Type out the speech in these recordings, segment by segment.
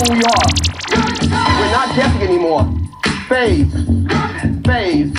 who we are. We're not guessing anymore. Phase. Phase.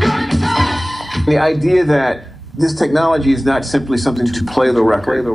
The idea that this technology is not simply something to play the record.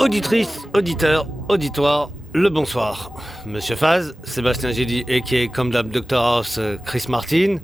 Auditrice, auditeur, auditoire, le bonsoir. Monsieur Faz, Sébastien Gély et qui est comme d'hab Dr House, Chris Martin.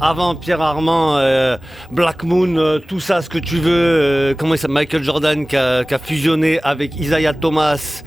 Avant Pierre Armand, euh, Black Moon, euh, tout ça, ce que tu veux. euh, comment il s'appelle Michael Jordan qui a, qui a fusionné avec Isaiah Thomas.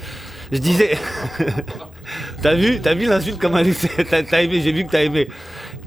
Je disais. t'as vu T'as vu l'insulte comme elle est T'as t'as aimé J'ai vu que t'as aimé.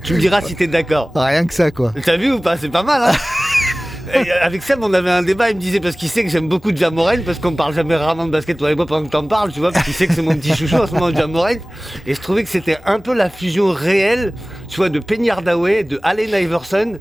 Tu me diras si t'es d'accord. Rien que ça, quoi. T'as vu ou pas C'est pas mal, hein avec Seb, on avait un débat, il me disait, parce qu'il sait que j'aime beaucoup Jamorel, parce qu'on parle jamais rarement de basket, toi et moi, pendant que t'en parles, tu vois, parce qu'il sait que c'est mon petit chouchou en ce moment, Jamorel. Et je trouvais que c'était un peu la fusion réelle, tu vois, de Penny Hardaway, de Allen Iverson.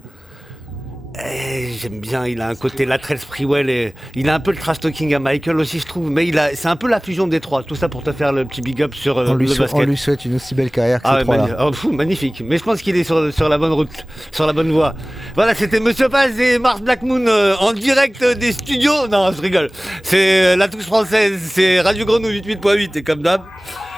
Et J'aime bien, il a un côté Latrell Sprewell et il a un peu le trash talking à Michael aussi, je trouve, mais il a, c'est un peu la fusion des trois. Tout ça pour te faire le petit big up sur euh, On lui, le sou- on basket. lui souhaite une aussi belle carrière que Ah ces ouais, trois-là. magni- oh, fou, magnifique. Mais je pense qu'il est sur, sur la bonne route, sur la bonne voie. Voilà, c'était Monsieur Paz et Mars Black Moon euh, en direct des studios. Non, je rigole. C'est euh, la touche française, c'est Radio Grenouille 88.8 et comme d'hab,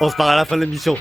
on se parle à la fin de l'émission.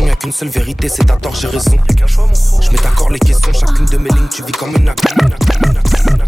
Pression, y'a qu'une seule vérité, c'est à tort, j'ai raison. Je mets d'accord les questions, chacune de mes lignes, tu vis comme une ac-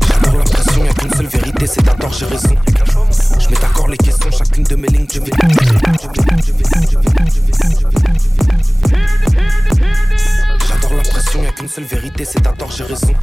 J'adore la pression, y'a qu'une seule vérité, c'est à tort, j'ai raison. Je mets d'accord les questions, chacune de mes lignes, tu vis. J'adore la pression, y'a qu'une seule vérité, c'est à tort, j'ai raison.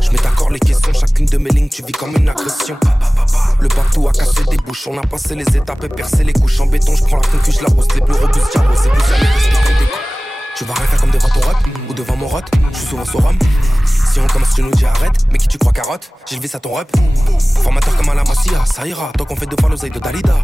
Je mets d'accord les questions, chacune de mes lignes, tu vis comme une agression. Le bateau a cassé des bouches, on a passé les étapes et percé les couches en béton. Je prends la concu, je la hausse, les bleus robustes, diarrhosés, vous allez des. Tu vas rien faire comme devant ton rep ou devant mon rot. Je suis souvent sur rhum. Si on commence, tu nous dis arrête. Mais qui tu crois carotte? J'ai levé ça ton rep. Formateur comme à la Masia, ça ira. Tant qu'on fait deux fois l'oseille de Dalida.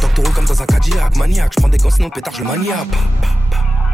Tant que comme dans un Cadillac, maniaque. Je prends des gants, sinon pétard, je mania.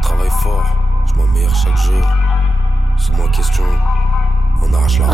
Travaille fort, je m'améliore chaque jour. C'est moi question, on arrache la.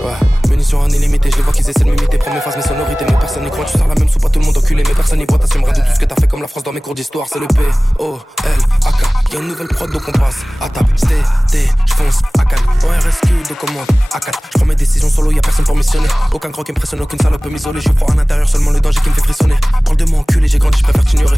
Ouais, munitions un illimité, je les vois qu'ils essaient de m'imiter. Prends mes phases, mes sonorités, mais personne n'y croit. Tu sors la même soupe, pas tout le monde enculé, mais personne n'y voit. T'assumeras de tout ce que t'as fait comme la France dans mes cours d'histoire. C'est le P, O, L, A, K. Y'a une nouvelle prod, donc on passe à table. Sté, T, j'fonce, à calme. En RSQ, de commande, à 4. J'prends mes décisions solo, y'a personne pour missionner. Aucun qui impressionne, aucune salope peut m'isoler. Je prends à l'intérieur seulement le danger qui me fait frissonner. Parle de moi, enculé, j'ai grandi, je préfère t'ignorer.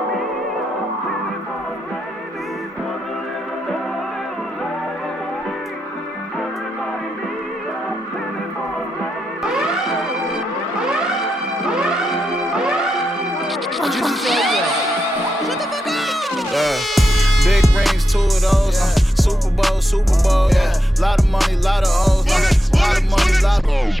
Lot of money, lot of O's. Uh, lot of money, lot of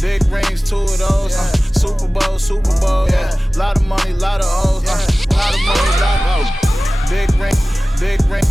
Big rings, two of those. Uh, Super Bowl, Super Bowl. Yeah. Lot of money, lot of O's. Uh, lot of money, lot of O's. Big ring, big ring.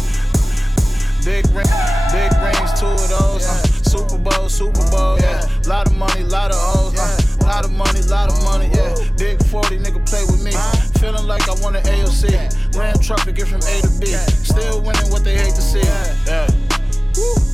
Big ring, big rings, two of those. Uh, Super Bowl, Super Bowl. Yeah. Lot of money, lot of O's. Uh, lot of money, lot of money. Yeah. Big 40 nigga play with me. Feeling like I want an AOC. Ram truck to get from A to B. Still winning what they hate to see. Yeah. Woo.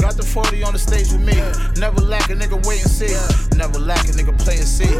Got the 40 on the stage with me. Never lack a nigga wait and see. Never lack a nigga play and see.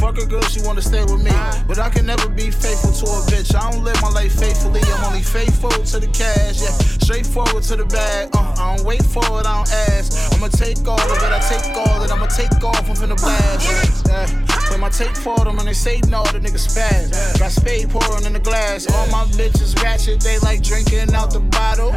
Fuck a girl, she wanna stay with me. But I can never be faithful to a bitch. I don't live my life faithfully. I'm only faithful to the cash. Yeah, straightforward to the bag. Uh, I don't wait for it, I don't ask. I'ma take all of it, I take all of it. I'ma take off, I'm finna blast. Yeah. When my tape for them and they say no, the nigga spaz. Got spade pouring in the glass. All my bitches ratchet, they like drinking out the bottle.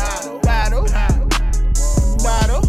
Bottle. Bottle.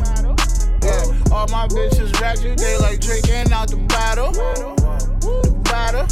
Yeah. All my bitches ratchet, they like drinking out the bottle. The bottle.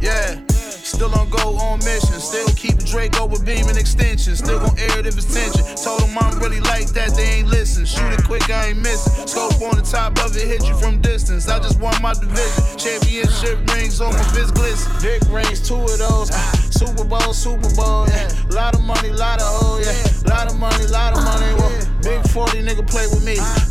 Yeah. Still on go on mission. Still keep Draco with beam and extension. Still gon' air it if it's tension. Told them I'm really like that, they ain't listen. Shoot it quick, I ain't missing. Scope on the top of it, hit you from distance. I just won my division. Championship rings on my fist glisten. Big rings, two of those. Super Bowl, Super Bowl, yeah. Lot of money, lot of hoes, yeah. Lot of money, lot of money. Big 40 nigga play with me.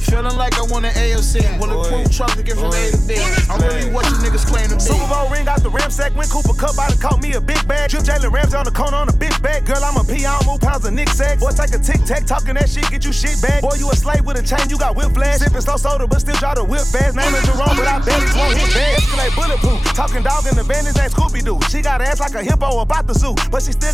Feeling like I want an AFC. Bulletproof truck to get from A to B. I'm really what you niggas claim to be. Super Bowl ring out the ram Ramsack. When Cooper Kupp out and caught me a big bag. Drip Jalen Ramsey on the corner on a bitch bag. Girl, I'm a P, I don't move pounds of Nick sack. Boy, take a tic tac, talking that shit, get you shit back. Boy, you a slave with a chain, you got whip flash. Sipping slow soda, but still try to whip fast. Name is Jerome, but I bet it's won't hit bad. Escalate bulletproof. Talking dog in the band, his ain't Scooby Doo. She got ass like a hippo about the zoo, but she still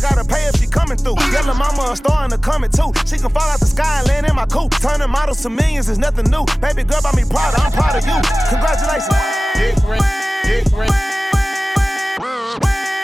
gotta pay if she coming through. Yellow mama a star in the coming too. She can fall out the sky and land in my coupe. Turning models to millions is nothing new. Baby girl, by me proud, I'm proud of you. Congratulations. Dick ring, dick ring.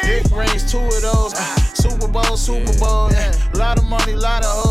Dick rings, two of those. Super Bowl, Super Bowl, yeah. Lot of money, lot of hoes,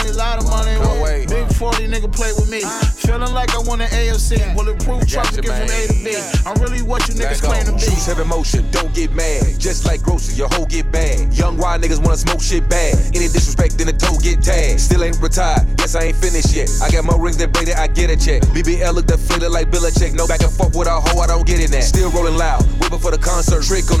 money, lot of money. Well, wait. Big 40 nigga play with me. Feeling like I want an AFC. Bulletproof truck to get from A to B. I'm really what you niggas claim to be. Choose heavy motion, don't get mad. Just like grocery, your hoe get bad. Young wild niggas wanna smoke shit bad. Any disrespect, then the toe get tagged. Still ain't retired, yes, I ain't finished yet. I got more rings than Brady, I get a check. BBL look deflated like Belichick. No back and forth with a hoe, I don't get in that. Still rolling loud, whipping for the concert. Trick on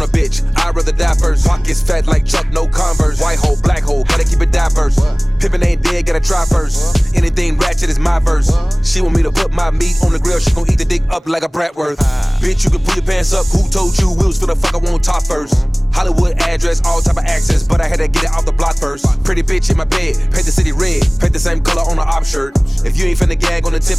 a bitch, I'd rather die first. Pockets fat like Chuck, no Converse. White hole, black hole, gotta keep it diverse. Pippin' ain't dead, gotta try first. Anything ratchet is my verse. She want me to put my meat on the grill, she gon' eat the dick up like a Bratwurst. Bitch, you can pull your pants up. Who told you wheels for the fuck I want top first? Hollywood address, all type of access, but I had to get it off the block first. Pretty bitch in my bed, paint the city red, paint the same color on the op shirt. If you ain't finna gag on the tip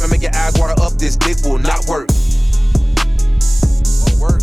and make your eyes water up, this dick will not work. Won't work.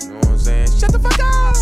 You know what I'm saying? Shut the fuck up.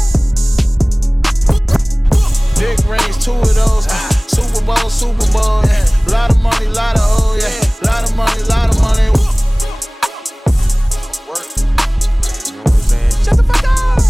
Big rings, two of those. Super Bowl, Super Bowl, yeah. Lot of money, lot of hoes, yeah. Lot of money, lot of money. You know what I'm saying? Shut the fuck up.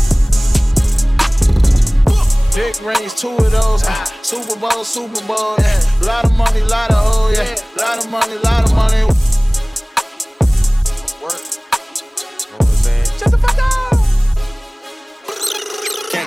Big rings, two of those. Super Bowl, Super Bowl, yeah. Lot of money, lot of hoes, yeah. Lot of money, lot of money. You know what I'm saying? Shut the fuck up.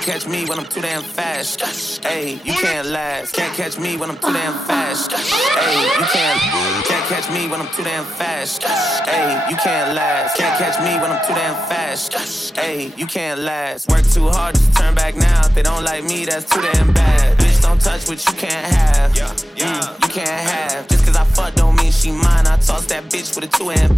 Can't catch me when I'm too damn fast. Hey, you can't last. Can't catch me when I'm too damn fast. Hey, you can't. Can't catch me when I'm too damn fast. Hey, you can't last. Can't catch me when I'm too damn fast. Hey, you can't last. Work too hard to turn back now. If they don't like me, that's too damn bad. Bitch, don't touch what you can't have. Yeah, yeah. Mm, you can't have. Just cause I fuck don't mean she mine. I toss that bitch with a two hand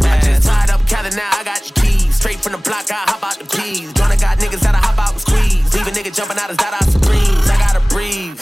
pass. I just tied up Cali now, I got your keys. Straight from the block, I hop out the keys. peas. Joanna got niggas that'll hop out and squeeze. Leave a nigga jumping out his dot supremes. I gotta breathe.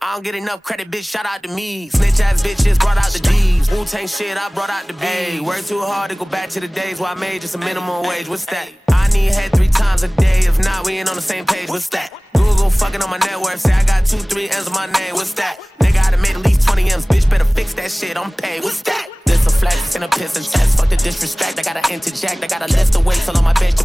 I don't get enough credit, bitch. Shout out to me. Snitch ass bitches brought out the D's. Wu Tang shit, I brought out the B. Hey, work too hard to go back to the days where I made just a minimum wage. What's that? I need head three times a day. If not, we ain't on the same page. What's that? Google fucking on my net worth. Say I got two, three M's on my name. What's that? Nigga, I done made at least 20 M's. Bitch, better fix that shit. I'm paid. What's that? This a flex and a piss and test. Fuck the disrespect. I gotta interject. I gotta list the weights all on my bench to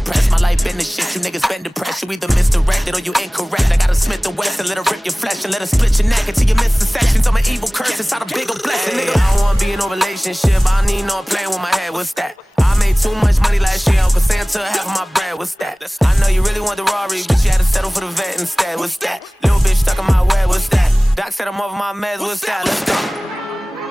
press. My life been the shit. You niggas been depressed. You either misdirected or you incorrect. I gotta Smith and West and let her rip your flesh and let her split your neck until you miss the sections. I'm an evil curse inside a bigger blessing. Nigga, I don't wanna be in no relationship. I need no playing with my head. What's that? I made too much money last year. Uncle Santa half of my bread. What's that? I know you really want the Rari, but you had to settle for the vet instead. What's that? Little bitch stuck in my web. What's that? Doc said I'm over my meds. What's that? Let's go.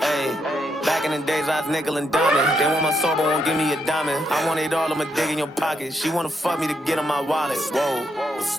Hey, back in the days I was nickel and diamond. They want my soul, but won't give me a diamond. I want it all, I'ma dig in your pocket. She wanna fuck me to get on my wallet. Whoa.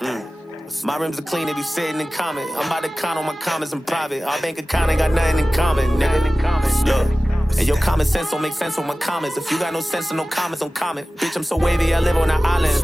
Mm. My rims are clean, they be sitting in common. I'm about to count on my comments in private. Our bank account ain't got nothing in common, nigga. Look. And your common sense don't make sense with my comments. If you got no sense and no comments, don't comment. Bitch, I'm so wavy, I live on an island.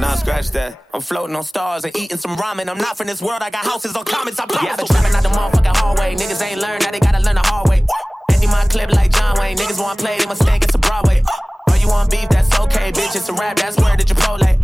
Nah, scratch that. I'm floating on stars and eating some ramen. I'm not from this world, I got houses on comments. I promise. Yeah, I've been trapping out the motherfucking hallway. Niggas ain't learned, now they gotta learn the hard way. Empty my clip like John Wayne. Niggas want play, they must think it's a Broadway. Oh, you want beef, that's okay, bitch. It's a rap, that's word to Chipotle.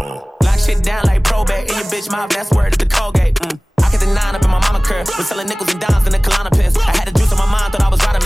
Lock shit down like probate. In your bitch mouth, that's word to the Colgate. Mm. I get the nine up in my mama curve. Was selling nickels and dimes in the Kalana piss. I had a juice on my mind, thought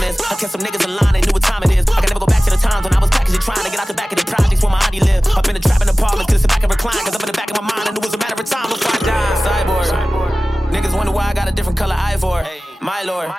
I was right to miss. I kept some niggas in line, they knew what time it is. I can never go back to the times when I was packaging, trying to get out the back of the projects where my auntie lived. Up in the trap in the apartment, to sit back and recline. Cause up in the back of my mind, I knew it was a matter of time before I died. Cyborg. Niggas wonder why I got a different color eye for. My lord.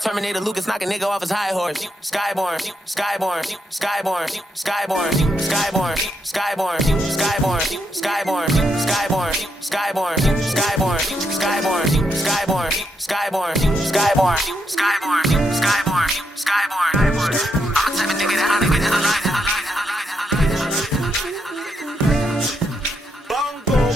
Terminator Lucas knock a nigga off his high horse. Skyborn, Skyborn, Skyborn, Skyborn, Skyborn, Skyborn, Skyborn, Skyborn, Skyborn, Skyborn, Skyborn, Skyborn, Skyborn, Skyborn, Skyborn, Skyborn, Skyborn,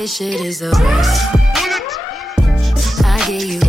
this shit is a waste. I give you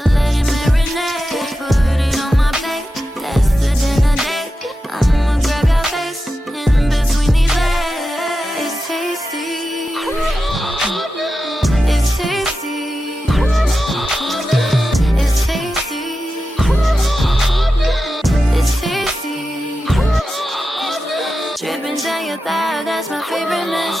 Thigh, that's my favorite mess.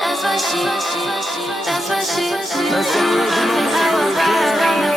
That's my shit. That's my shit. Let's say we original, How I ride, I'm your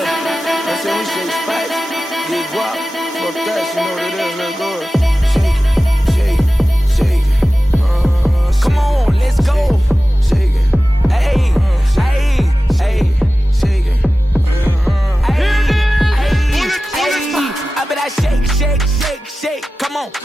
Let's say we shake spice, get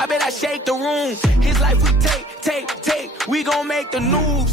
I bet I shake the room. His life we take, take, take. We gon' make the news.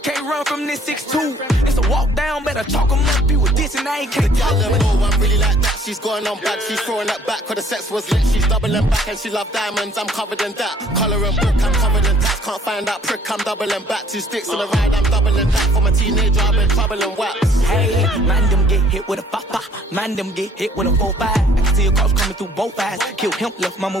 Can't run from this 6'2. It's a walk down, better chalk 'em up. Be with this and I ain't can't them know I'm really like that. She's going on bad. She's throwing that back. Cause the sex was lit. She's doubling back and she love diamonds. I'm covered in that. Color and book. I'm covered in tats. Can't find that prick. I'm doubling back. Two sticks on the ride. I'm doubling that. For my teenager, I've been troubling wax. Hey, man, them get hit with a papa. Man, them get hit with a 4-5. I can see a cops coming through both eyes. Kill him, left mama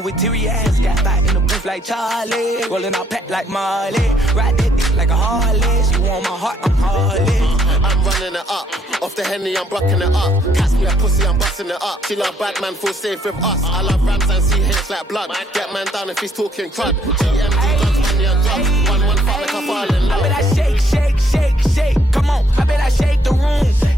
with teary eyes. Got back in the booth like Charlie. Rolling out pack like Marley. Ride that dick like a Harley. She want my heart, I'm Harley. I'm running it up. Off the henny, I'm blocking it up. Catch me a pussy, I'm busting it up. She love bad man, feel safe with us. I love rams and see hits like blood. Get man down if he's talking crud. GMD guns, money and drugs. One one fuck like I fall in I bet. I shake, shake, shake, shake. Come on, I bet I shake the room.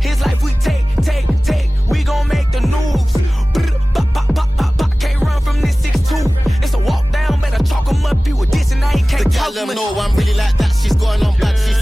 His life we take, take, take. We gon' make the news. Brr, bop, bop, bop, bop, bop. Can't run from this 6'2. It's a walk down, better chalk up. You with this and I ain't can't talk them much. know I'm really like that. She's going on bad. She's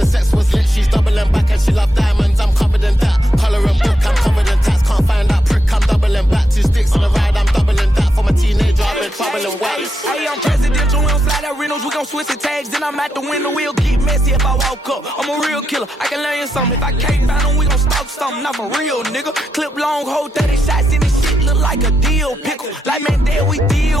the sex was lit. She's doubling back and she love diamonds. I'm covered in that. Color and book. I'm covered in tats. Can't find that prick. I'm doubling back. Two sticks on the ride. I'm doubling that. For my teenager, I've been troubling wax. Hey, I'm presidential, we don't slide out rentals, we gon' switch the tags, then I'm out the window, we'll get messy if I walk up. I'm a real killer, I can learn you something. If I can't find them, we gon' stalk something, not for real, nigga. Clip long, hold 30 shots in this shit, look like a deal pickle. Like man, there we deal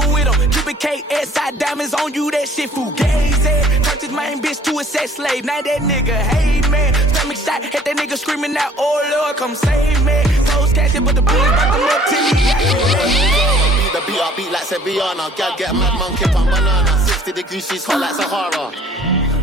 with them. It KSI diamonds on you, that shit fugazi. Turned his main bitch to a sex slave, now that nigga, hey man. Stomach shot, hit that nigga screaming out, oh Lord, come save me. Close casket, but the bullets back them up till he activate. The beat I beat like Sevillana. Gal get mad monkey on banana. 60 degrees, she's hot like Sahara.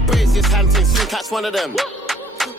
Braziers hunting, soon catch one of them.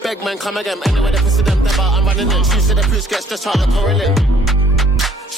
Beg man, come again. Anyway, they pussy them, they I'm running in. Shoes to the priest, get stretched out like Corellin.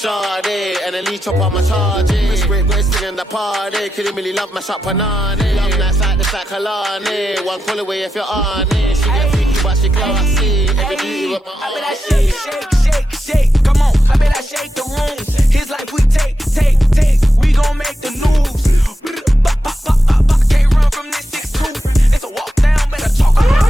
Sade, and a leech up on my charge. Mm. Rich great boy singing the party. Kidding really love my shop panani. Mm. Love nights like this like Kalani. One call away if you're on it. She get freaky, but she classy. Every beauty with my I bet I own shake, shake, shake, shake. Come on, I bet I shake the room. His life we take, take, take. We gon' make the news. Bop, bop, bop, bop, bop. Can't run from this 6'2. It's a walk down, better talk about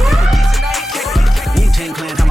it. Wu Tang Clan,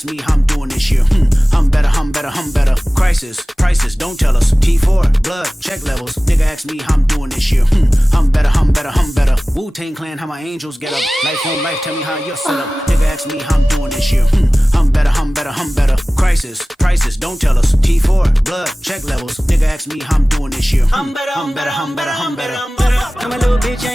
ask me how I'm doing this year. Hmm, I'm better, I'm better, I'm better. Crisis, prices, don't tell us. T4, blood, check levels. Nigga ask me how I'm doing this year. Hmm, I'm better, I'm better, I'm better. Wu Tang Clan, how my angels get up. Life on life, tell me how you're set up. Nigga ask me how I'm doing this year. Hmm, I'm better, I'm better, I'm better. Crisis, prices, don't tell us. T4, blood, check levels. Nigga ask me how I'm doing this year. Hmm, I'm better, I'm better, I'm better, I'm better. I'm better. I'm a little bitch, I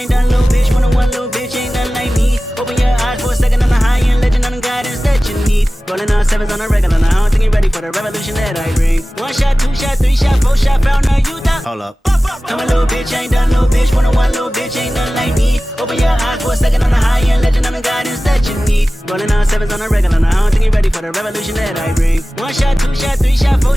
ain't done little bitch. One on one little bitch, ain't nothing like me. Open your eyes for a second on the high end legend on the guidance that you need. Rolling on sevens on a regular, now I don't think you're ready for the revolution that I bring. One shot, two shot, three shot, four shot, found now you down. Hold up. I'm a little bitch, ain't done little bitch. On one little bitch, ain't nothing like me. Open your eyes for a second on the high end legend on the guidance that you need. Rolling on sevens on a regular, now I don't think you're ready for the revolution that I bring. One shot, two shot, three shot, four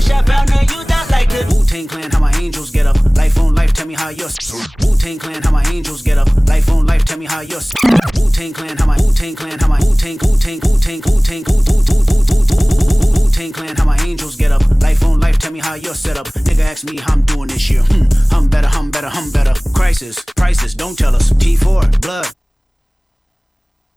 shot, found now you down like the Wu Tang Clan, how my angels get up. Life on life, tell me how yours. Wu Tang Clan, how my angels get up. Life on life, tell me how yours. Wu Tang Clan, how my Wu Tang Clan, how my Wu Tang, Wu Tang, Wu Tang, Wu Tang, Wu Wu Wu Tang Clan, how my angels get up. Life on life, tell me how you're set up. Nigga ask me how I'm doing this year. Hmm, I'm better, I'm better, I'm better. Crisis, prices, don't tell us. T4, blood.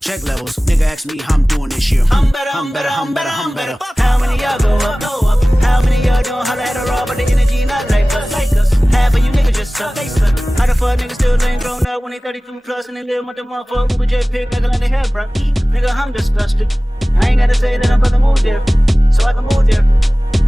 Check levels, nigga ask me how I'm doing this year. I'm better, I'm better, I'm better, I'm better. How many y'all go up? Go up. How many y'all don't holler at a raw, but the energy not like us? Like us. Half of you niggas just suck. They suck. How the fuck niggas still ain't grown up when they 32 plus and they live with the motherfucker Uber jet pick nigga like they have, bro? Nigga, I'm disgusted. I ain't gotta say that I'm about to move there, so I can move there.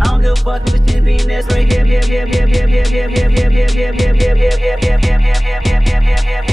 I don't give a fuck if it's being this right here, here, here, here, here, here, here, here, here, here, here, here, here, here, here,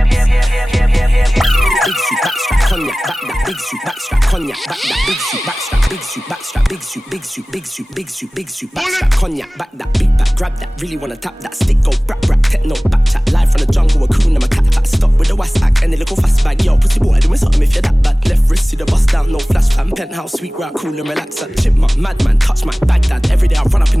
here, here, Big suit, backstrap, cognac, back that big suit, backstrap, cognac, back that big suit, backstrap, big suit, backstrap, big suit, big suit, big suit, big suit, big suit, backstrap, cognac, back that big back, grab that, really wanna tap that stick, go brap brap, techno, back chat, live from the jungle, a coon, I'm a cat cat, stop with the west act and the little fast bag, yo, pussy boy, doing something if you're that bad, left wrist, see the bust down, no flash fam, penthouse, sweet route, cool and relax, that chipmunk, madman, touch my Baghdad, every day I run up in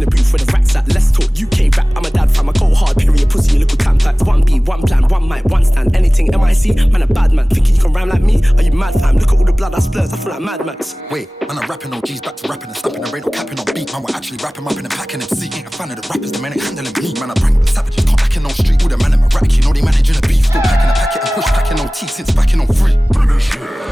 the booth with the racks at, let's talk UK rap, I'm a dad fam, I go hard, period, pussy, you little tampax, one B, one plan, one mic, one stand, anything, MIC, man a bad man, thinking you can rhyme like me, are you mad fam, look at all the blood I splurge, I feel like Mad Max. Wait, man, I'm rapping on G's back to rapping and snapping. There ain't no capping on beat. Man, we're actually rapping up in a packing MC. Ain't a fan of the rappers, the men ain't handling me. Man, I bring up the savages, can't back in on street. All the man in my rack, you know they managing a beef. Still packing a packet and push packing on T since backing on free.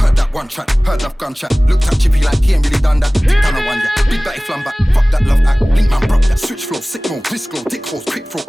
Heard that one track, heard enough gun chat. Looked at Chippy like he ain't really done that. Done a one yet. Big batty flam back, fuck that love act. Link man broke that switch flow, sick mode, risk glow, dick holes, quick throw,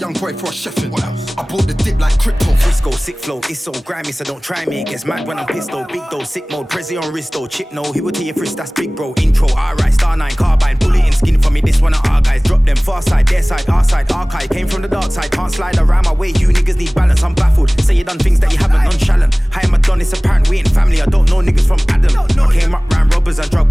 Young boy for a chefin'. What else? I bought the dip like crypto. Frisco, sick flow, it's so grimy, so don't try me. It gets mad when I'm pissed though. Big though, sick mode, Prezi on wrist though. Chip no, he will tear you first, that's big bro. Intro, alright, star nine, carbine, bullet in skin for me. This one of our guys. Drop them far side, their side, our side, archive. Came from the dark side, can't slide around my way. You niggas need balance, I'm baffled. Say you done things that you haven't, nonchalant. Hi, I'm a don, it's apparent we ain't family. I don't know niggas from Adam. I came up round robbers and drug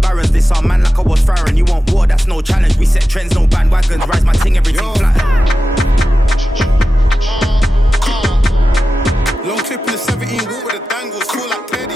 barons. This our man like I was Farron. You want war, that's no challenge. We set trends, no bandwagons. Rise my ting, everything flat. Long clip in the 17, walk with the dangles, feel like Teddy.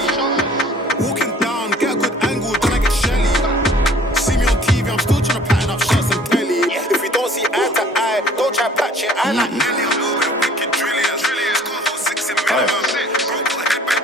Walking down, get a good angle, then I get shelly. See me on TV, I'm still trying to pattern up shots and telly. If you don't see eye to eye, don't try patch it. I like Nelly, I'm over the wicked trillions. Score whole six in minimum.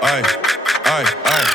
Aye, aye, aye.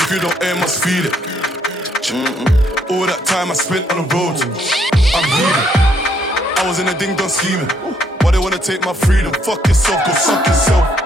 If you don't aim, must feel it. All that time I spent on the road, I'm healing. I was in a ding dong scheming. Why they wanna take my freedom? Fuck yourself, go suck yourself.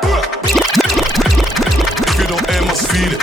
If you don't aim, must feel it.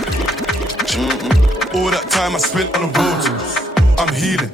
All that time I spent on the road, I'm healing.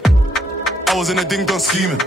I was in a ding dong scheming.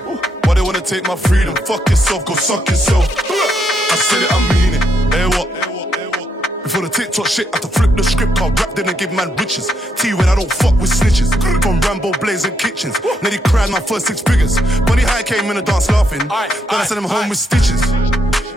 Why they wanna take my freedom? Fuck yourself, go suck yourself. I said it, I mean it. Hey, what? Before the TikTok shit, I had to flip the script. I rap then and give man riches. T when I don't fuck with snitches. From Rambo blazing kitchens. Nearly cried my first six figures. Bunny High came in the dance laughing. Then I sent him home with stitches.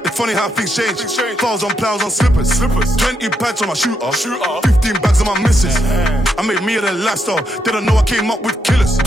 It's funny how things change. Plows on plows on slippers. slippers. 20 bags on my shooter. shooter. 15 bags on my missus. I made me a lifestyle. Didn't know I came up with killers.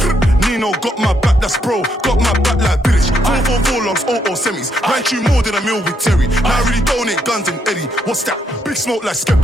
Got my back, that's bro. Got my back like British. 444 longs, 00 semis. Ran you more than a meal with Terry. Now I really donate guns and Eddie. What's that? Big smoke like Skeppy.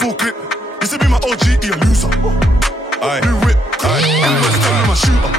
Full clip. You said be my OG, he a loser. Aye. Blue whip. Aye. my shooter.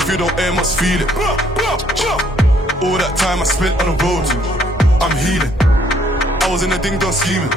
If you don't aim, must feel it. All that time I spent on the road, I'm healing. I was in a ding dong scheming.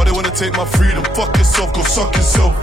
Why they wanna take my freedom? Fuck yourself, go suck yourself.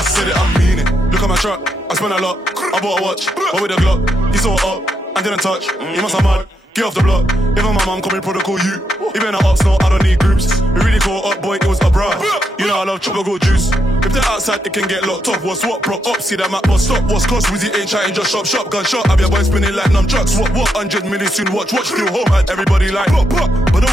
I said it, I mean it. Look at my truck, I spent a lot. I bought a watch, but with a Glock, he saw it up and didn't touch. He must have mad. Get off the block. Even my mom call me protocol you. Even the ups, no, I don't need groups. We really caught up, boy, it was abroad. You know I love tropical juice. If they're outside, it can get locked up. What's what? Prop up, see that map must stop. What's cost? Wizzy ain't chatting, just shop, shop, gun shot. Have your boy spinning like numb trucks. What, what? 100 million soon, watch, watch, still home. And everybody like, pop. But the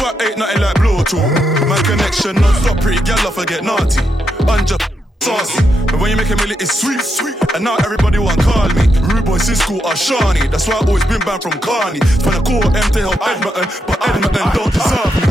rap ain't nothing like blow at all. Man connection, non stop, pretty gal, I forget naughty. Anja, saucy. But when you make a million, it's sweet, sweet. And now everybody want call me. Rude boy school are Shawnee. That's why I always been banned from Carney. The core M to help Edmonton, but Edmonton don't deserve me.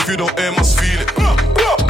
If you don't aim, must feel it.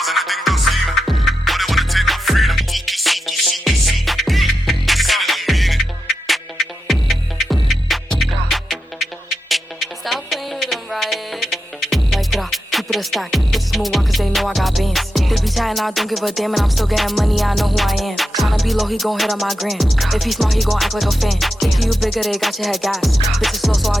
Keep it a stack. Bitches move on cause they know I got bands. They be chatting, I don't give a damn, and I'm still getting money, I know who I am. Tryna be low, he gon' hit on my gram. If he smart, he gon' act like a fan. Think you bigger, they got your head gas. Bitches slow, so I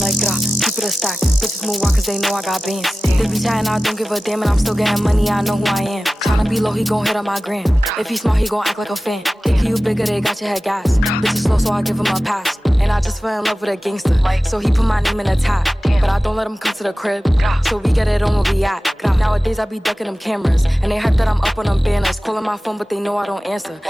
like, grah, keep it a stack. Bitches move on cause they know I got bands. They be chatting, I don't give a damn, and I'm still getting money, I know who I am. Tryna be low, he gon' hit on my gram. If he smart, he gon' act like a fan. Think you bigger, they got your head gas. Bitches slow, so I give him a pass. And I just fell in love with a gangster. So he put my name in the tag. But I don't let him come to the crib. So we get it on where we at. Nowadays I be ducking them cameras. And they hype that I'm up on them banners. Calling my phone, but they know I don't answer.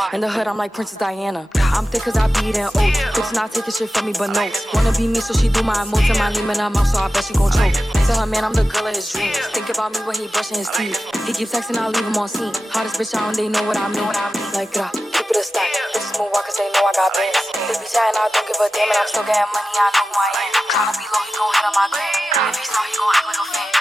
In the hood, I'm like Princess Diana. I'm thick cause I be eating oats. Bitch not taking shit from me, but no. Wanna be me, so she do my emotes and my name in her mouth, so I bet she gon' choke. Tell her, man, I'm the girl of his dreams. Think about me when he brushing his teeth. He keep texting, I leave him on scene. Hottest bitch out, and they know what I mean. When I read. Like, grah, keep it a stack. Bitches move on cause they know I got bands. They be chatting, I don't give a damn, and I'm still getting money, I know who I am. Tryna be low, he gon' hit on my gram. If he smart, he gon' act like a fan.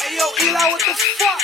Hey yo, Eli, what the fuck?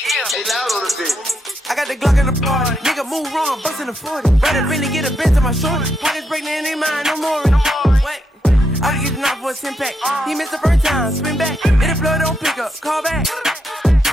Yeah. Hey, loud on the bit. I got the Glock in the party. Nigga move wrong, bust in the 40. Rather really get a bend to my shorty. Pockets pregnant in their mind, no more. Wait. I was using out for a 10 pack. He missed the first time, spin back. Hit the floor, don't pick up, call back.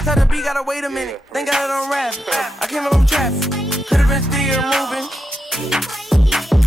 Tell the beat, gotta wait a minute. Then got it on rap. I came up from traffic. Could've been still moving.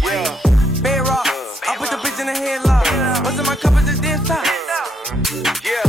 Yeah. Bed rock. I put the bitch in the headlock. What's in my cup is this top. Yeah,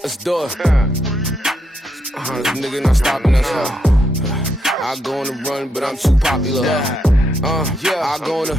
Let's do it. Nigga not stopping us. Huh? I go on the run, but I'm too popular. Uh, yeah, I go on the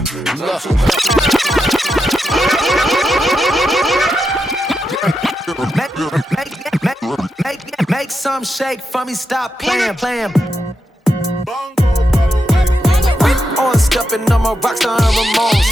Make, make, make, make, make some shake for me, stop playing, playing. On stepping on my rockstar and Ramones.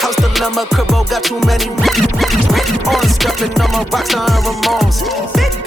House dilemma, cribbo got too many. On stepping on my rockstar and Ramones.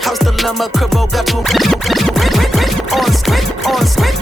House dilemma, cribbo got too. many. On script, on script.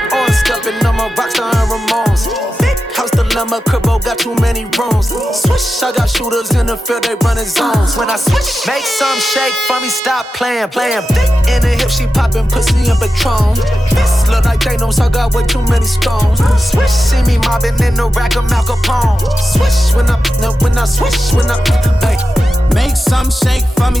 On stepping on my rockstar and Ramones. House dilemma, cribbo got too many rooms. Swish, I got shooters in the field, they running zones. When I switch, make some shake for me, stop playing, playing. In the hip, she popping pussy and Patron. This look like Thanos, I got way too many stones. Swish, see me mobbing in the rack of Al Capone. Swish, when I, when I swish, when I, hey. Make some shake for me,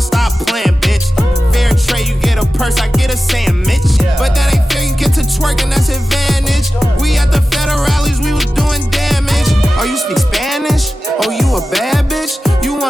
stop playing, bitch. Fair trade, you get a purse, I get a sandwich. But that ain't fair, you get to twerking, that's advantage. We at the federales, we was doing damage. Oh, you speak Spanish? Oh, you a bad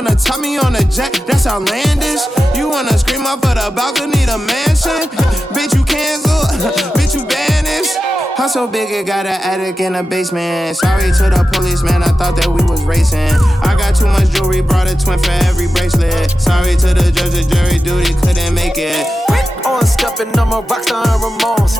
wanna tell me on a jet? That's outlandish. You wanna scream up for the balcony, the mansion? bitch, you cancel. bitch, you banished. House so big it got an attic in a basement. Sorry to the police, man, I thought that we was racing. I got too much jewelry, brought a twin for every bracelet. Sorry to the judge, the jury duty couldn't make it. On stepping on my rockstar and Ramones.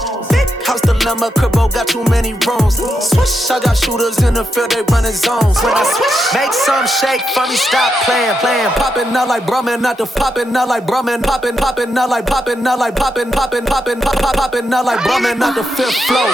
House dilemma, cribbo got too many rooms. Swish, I got shooters in the field, they running zones. When I switch, make some shake for me, stop playing, playing. Popping out like Brummin, not the popping out like Brummin. Popping, popping out like popping out like popping, popping, popping, pop, pop, popping out like Brummin, not the fifth flow.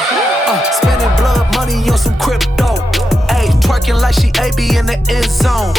Uh, spending blood money on some crypto. Twerking like she AB in the end zone.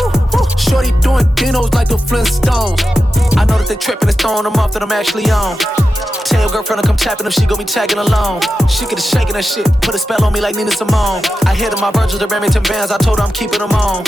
Shorty doing dinos like the Flintstones. I know that they tripping and throwing them off that I'm actually on. Tell your girlfriend to come tapping if she gon' be tagging along. She could have shaking that shit, put a spell on me like Nina Simone. I hit her my Virgil the Remington bands, I told her I'm keeping them on.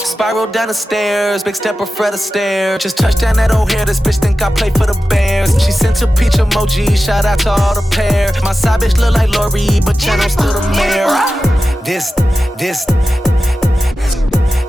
Spiral down the stairs, big step or Fred Astaire. Just touch down that old hair, this bitch think I play for the Bears. She sent a peach emoji, shout out to all the pair. My side bitch look like Lori, but channel still the mayor. This, this,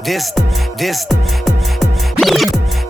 this, this,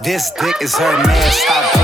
this dick is her man. Stop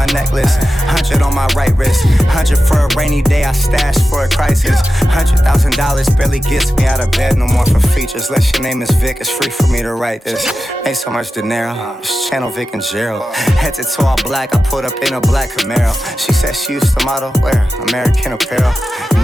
my necklace, hundred on my right wrist, hundred for a rainy day. I stash for a crisis. Hundred thousand dollars barely gets me out of bed no more for features. Unless your name is Vic, it's free for me to write this. Ain't so much dinero, just channel Vic and Gerald. Head to toe all black, I put up in a black Camaro. She said she used to model, wear American apparel.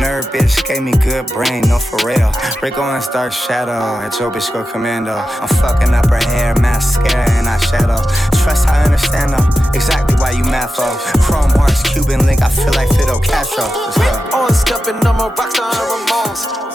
Nerd bitch gave me good brain, no for real. Rick Owens dark shadow, at Joe bitch go commando. I'm fucking up her hair, mascara and eyeshadow. Trust I understand though, exactly why you mad for. Chrome hearts, Cuban link, I feel like Fidel Castro. Let's go. On stepping, I'm a rockstar and Ramones.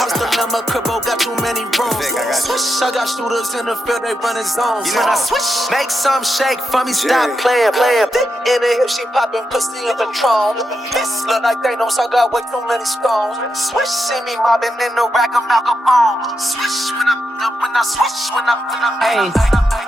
House dilemma, cribbo, got too many rooms. Swish, I got shooters in the field, they running zones. When I switch, make some shake for me, stop playing, playing. In the hip, she popping pussy in Patron. This look like they know, so I got way too many stones. Swish, see me mobbing in the rack of Al Capone. Swish, when I, when I switch, when I, when I,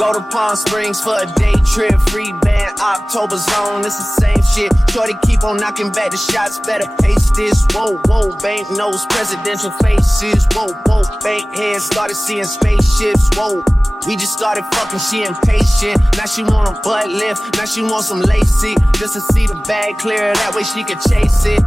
Go to Palm Springs for a day trip, free band, October zone. It's the same shit. Shorty keep on knocking back the shots, better pace this. Whoa, whoa, bank nose, presidential faces. Whoa, whoa, bank heads started seeing spaceships. Whoa, we just started fucking, she impatient. Now she want a butt lift, now she want some lacy. Just to see the bag clear, that way she could chase it.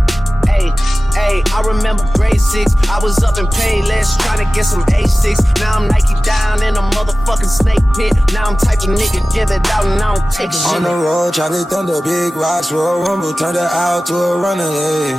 Hey, hey, I remember grade six. I was up in Payless trying to get some A6. Now I'm Nike down in a motherfucking snake pit. Now I'm type of nigga, give it out and I don't take shit. On the road, chocolate thunder, big rocks, Royal Rumble, turn her out to a runaway.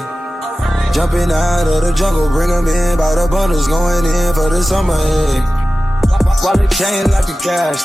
Jumping out of the jungle, bring 'em in by the bundles, going in for the summer. Hey. While the chain like the cash.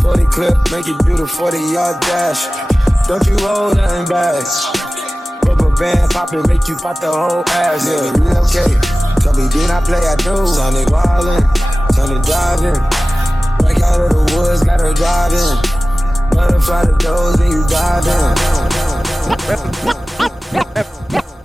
40 clip, make it beautiful, 40 yard dash. Don't you hold nothing back. Band poppin', make you pop the whole ass. Yeah, relocate. Tell me, did I play? I do. Sonic wildin', turn it driving. Break out of the woods, got her driving. Butterfly the doors, then you dive in.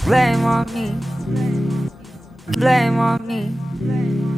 Blame on me. Blame on me.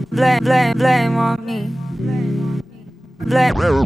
Blame, blame, blame on me. Blame, blame, blame,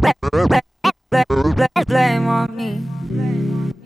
blame, blame on me.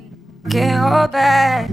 Can't hold back.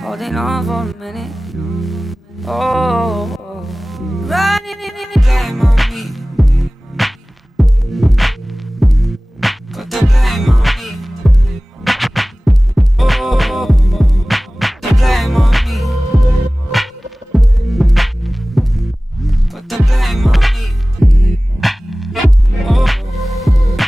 Holding on for a minute. Oh, oh. running in the game on me. Put the blame on me. Oh, the blame on me. Put the blame on me.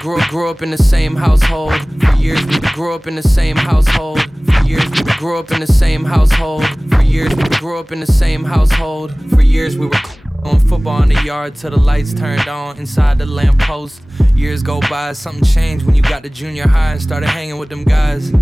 Grew, grew up in the same household. Years, we grew up in the same household. For years, we grew up in the same household. For years, we grew up in the same household. For years, we were on football in the yard till the lights turned on inside the lamppost. Years go by, something changed when you got to junior high and started hanging with them guys.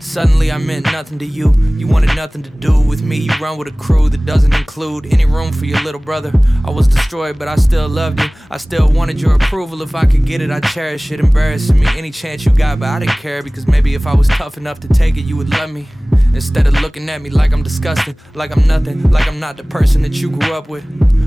Suddenly I meant nothing to you. You wanted nothing to do with me. You run with a crew that doesn't include any room for your little brother. I was destroyed, but I still loved you. I still wanted your approval. If I could get it, I'd cherish it. Embarrassing me any chance you got, but I didn't care because maybe if I was tough enough to take it, you would love me. Instead of looking at me like I'm disgusting, like I'm nothing, like I'm not the person that you grew up with.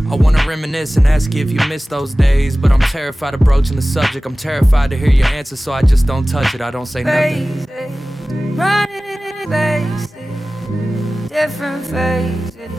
I wanna reminisce and ask you if you miss those days, but I'm terrified of broaching the subject. I'm terrified to hear your answer, so I just don't touch it. I don't say nothing. Faces, running in places, different faces.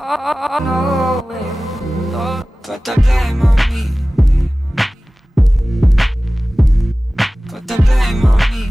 Oh, no. Put the blame on me. Put the blame on me.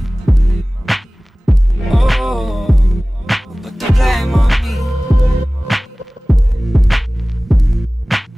Oh, put the blame on me.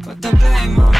Put the blame on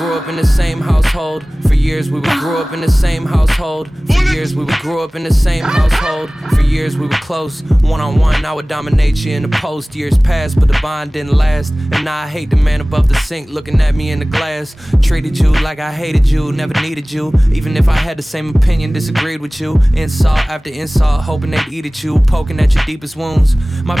grew up in the same household. For years, we would grow up in the same household. For years, we would grow up in the same household. For years, we were close. One on one, I would dominate you in the post. Years passed, but the bond didn't last. And now I hate the man above the sink looking at me in the glass. Treated you like I hated you, never needed you. Even if I had the same opinion, disagreed with you. Insult after insult, hoping they'd eat at you, poking at your deepest wounds. My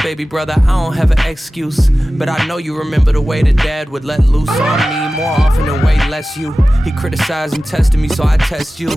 baby brother, I don't have an excuse. But I know you remember the way that dad would let loose on me more often than way less you. He criticized and tested me, so I test you.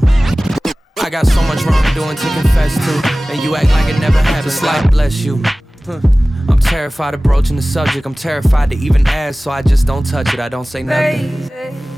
I got so much wrongdoing to confess to, and you act like it never happened. God bless you. I'm terrified of broaching the subject. I'm terrified to even ask, so I just don't touch it. I don't say nothing.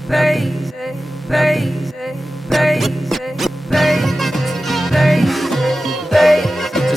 Faces.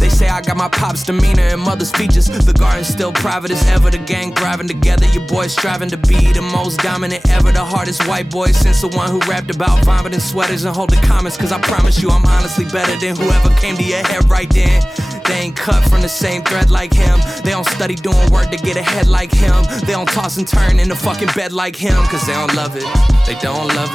They say I got my pop's demeanor and mother's features. The garden's still private as ever. The gang thriving together. Your boys striving to be the most dominant ever. The hardest white boy since the one who rapped about vomiting sweaters and holding comments. Cause I promise you, I'm honestly better than whoever came to your head right then. They ain't cut from the same thread like him. They don't study doing work to get ahead like him. They don't toss and turn in the fucking bed like him. Cause they don't love it. They don't love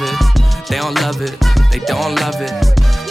it. They don't love it. They don't love it.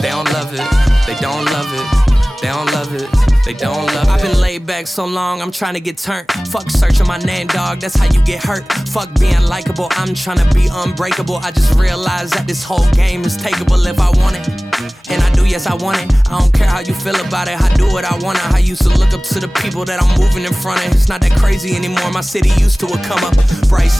They don't love it. They don't love it. They don't love it. They don't love it. I've been laid back so long, I'm trying to get turned. Fuck searching my name, dog. That's how you get hurt. Fuck being likable. I'm trying to be unbreakable. I just realized that this whole game is takeable if I want it. And I do, yes, I want it. I don't care how you feel about it. I do what I want. I used to look up to the people that I'm moving in front of. It's not that crazy anymore. My city used to a come up. Bryce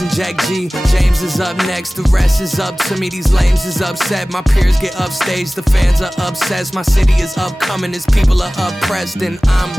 and Jack G. James is up next. The rest is up to me. These lames is upset. My peers get upstage. The fans are obsessed. My city is upcoming. It's people are oppressed. And I'm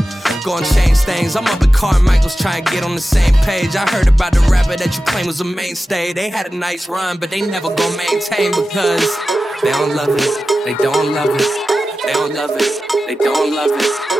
gonna change things. I'm up at Carmichael's trying to get on the same page. I heard about the rapper that you claim was a mainstay. They had a nice run, but they never gonna maintain because they don't love it. They don't love it. They don't love it. They don't love it.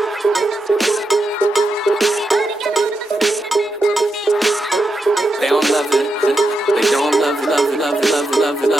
They don't love it. They don't love. Love. Love. Love it. It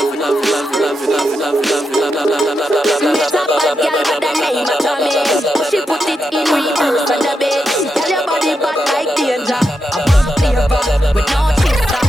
I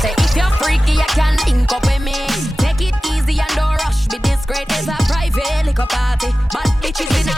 say if you're freaky, you can link up with me. Take it easy and don't rush. Be discreet. It's a private liquor party. Bad bitches in a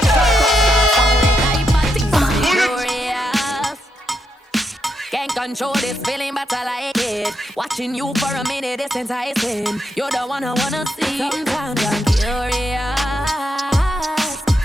Can't control this feeling, but I like it. Watching you for a minute is enticing. You're the one I wanna see. Sometimes I'm curious.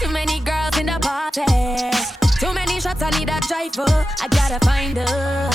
Too many girls in the party. Too many shots, I need a driver. I gotta find her.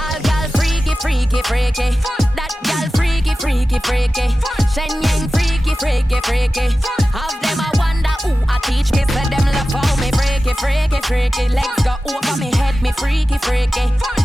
All gal freaky, freaky, freaky. That gal freaky, freaky, freaky. Shen Yang freaky, freaky, freaky. Have them I wonder who I teach me. Say them love how me freaky, freaky, freaky. Legs go over me head, me freaky, freaky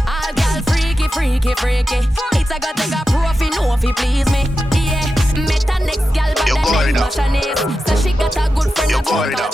freaky, freaky. It's a got take a proof, you know if he please me. Yeah, met a next gal, but You're the name. So she got a good friend, You're a good girl.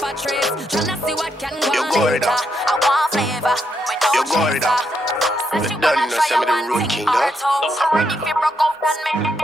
Tryna see what can go You're on. I want flavor, we know You're she's a. Said she wanna try a one thing or two. So if you broke out, then make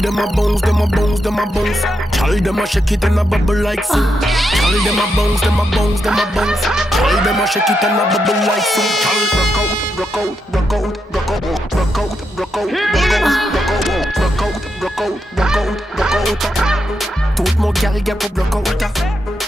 them a bounce, them a bounce, them a bounce. Tell them a shake it and a bubble like so. Tell them a bounce, them a bounce, them a bounce. Tell them a shake it and a bubble like so. Tell rock out, rock out, rock out, rock out, rock out, rock out, rock out, rock out, rock out, rock out, rock out. Tout mon gal get pour block out.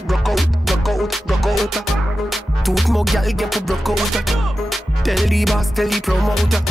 Rock out, rock out, rock out. Tout mon gal get pour block out. Tell the boss, tell the promoter.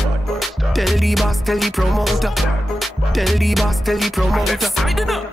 Tell the boss, tell the promoter. Tell the boss, tell the promoter.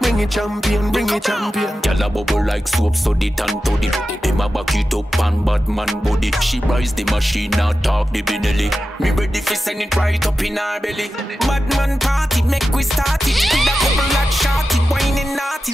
Bring it champion, bring it champion. Gyal a bubble like soap, so the tan to the. Them a back it up and bad man body. She rise the machine, now talk the binelli. Me ready fi send it right up in her belly. Bad man party, make we start it. With a couple like shorty, whining naughty.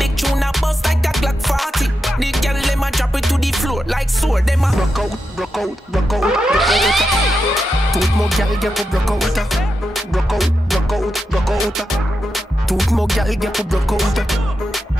Big tune a bust like a Glock 40. The gyal them a drop it to the floor like sword. Them a rock out, rock out, rock out, rock out. Tout mon gal get pour block out. Out. Tout mon gal get pour block out.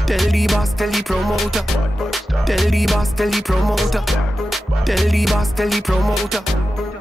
Tell the boss, tell the promoter. Tell the boss, tell the promoter. Tell the boss, tell the promoter.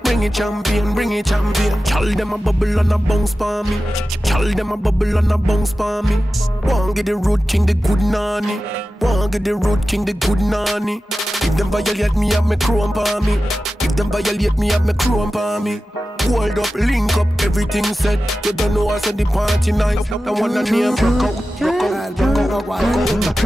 Bring it champion, bring it champion. Tell them a bubble and a bounce for me. Tell them a bubble and a bounce for me. One get the road king, the good nanny. One get the road king, the good nanny. If them violate me, have me chrome for me. If them violate me, have me chrome for me. Hold up, link up, everything set. You don't know I said the party night. I wanna name rock out, rock out, rock out, rock out.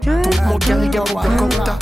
Tout mon gal get pour rock out.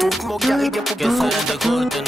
Tout mon gal get pour Se combina con el soco la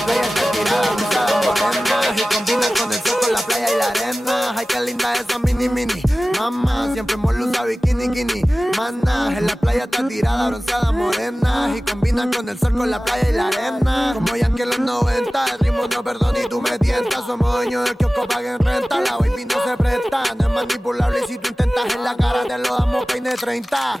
tirada, bronceada, morena. Y combina con el sol, con la playa y la arena. Como ya que los 90, el ritmo no perdona y tú me tientas. Somos dueños del kiosco, paguen renta. La baby no se presta, no es manipulable. Y si tú intentas en la cara, te lo damos peine 30.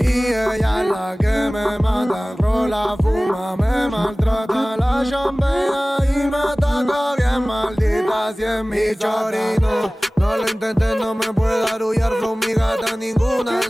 Y ella es la que me mata, rola, fuma, me maltrata la champera y me ataca bien maldita si es mi chorino. No lo intenté, no me puede arullar flow mi gata ninguna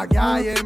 my guy, and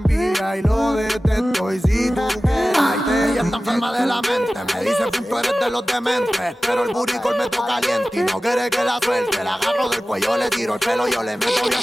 ella enferma de la mente, me dice punto eres de los dementes, pero el buricol me toca caliente y no quiere que la suelte, la agarro del cuello, le tiro el pelo, yo le meto bien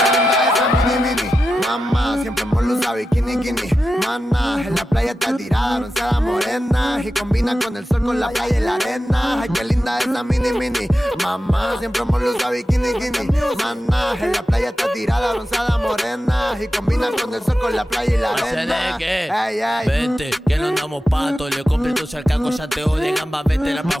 esa mini mini, mamá, siempre hemos usa bikini, bikini, mana, en la playa está tirada, bronceada morena, y combina con el sol, con la playa y la arena, ay, qué linda esa mini, mini, mamá, siempre hemos usa bikini, bikini, mana, en la playa está tirada, bronceada morena, y combina con el sol, con la playa y la No arena. Ey, ey. Vente, que no andamos patos. Le compré tu cercaco, Santiago de gamba, vete la pa'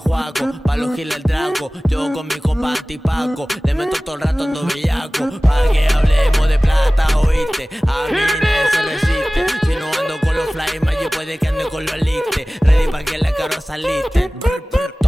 Juaco. Pa' los giles el draco. Yo con mi compa antipaco. Le meto todo el rato ando bellaco. Pa' que hablemos de plata, oíste. A mí nadie se resiste. Si no ando con los más yo puede que ande con los listes. Ready pa' que la caro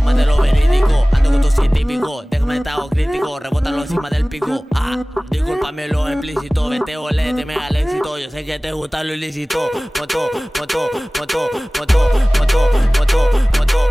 Tómate lo verídico, ando con tu científico. Déjame estado crítico, rebótalo encima del pico. Ah, discúlpame lo explícito. Vete olete, me al éxito. Yo sé que te gusta lo ilícito. Moto, moto, moto, moto, moto, moto, moto, moto,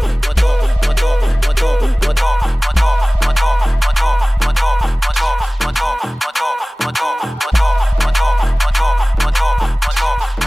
moto, moto, moto, moto, Alle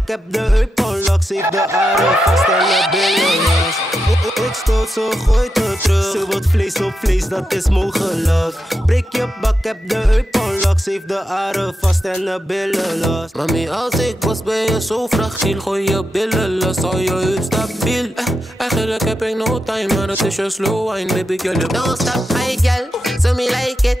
dat is mogelijk. Breek je bak, heb de heup onlock. Zeef de adem vast en de billen los. Mami, als ik was ben je zo fragiel Gooi je billen los, al je heup stabiel eh, Eigenlijk heb ik no time, maar het is je slow wine Baby girl, Don't stop, my girl. So me like it.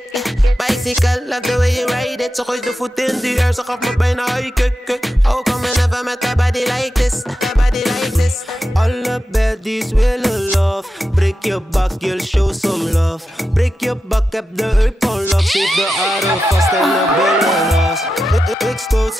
Bicycle, love the way you ride it. Ze gooit de voet in die air, ze gaf me bijna high eh, kick eh. kick. How come I never met a body like this? A body like this. Alle baddies willen love. Breek je bak, girl, show some love. Breek je bak, heb de heup onlock. Zeef de adem vast en de billen los.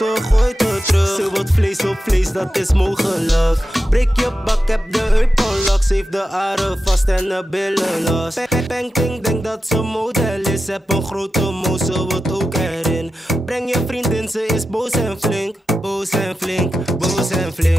Ik- ik- Ik stoot zo, gooi het terug. Ze wordt vlees op vlees, dat is mogelijk. Breek je bak, heb de heup onlock. Zeef de adem vast en de billen los. Peng, peng, denk dat ze model is. Heb een grote moes, ze wordt ook erin. Breng je vriendin, ze is boos en flink. Boos en flink,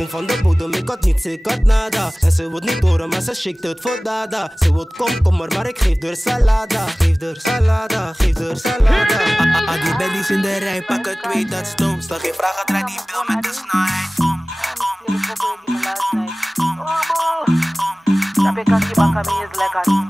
van de bodem, ik had niet zeker had nada. En ze wordt niet door maar ze schikt het voor dada. Ze wordt komkommer, maar ik geef er salada. Geef er salada, geef haar salada. Ah, die bellies in de rij, pak het twee, dat stom. Stel geen vragen, draai die veel met de snelheid. Om, om, om, om, om, om, om, om, om, om, om, om, om,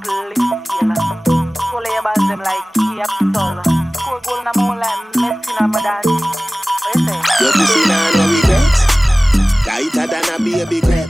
Tighter a baby crab.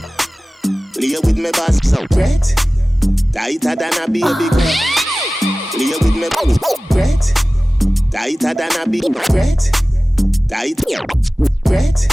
Play with me boss so wet. Tighter than a baby crab. Play with me boss wet. Tighter than a baby crab. Tight wet.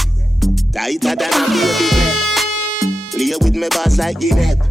Tighter than a baby crab. Play with me boss like Guinea.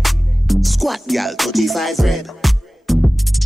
Squat gal 35 red.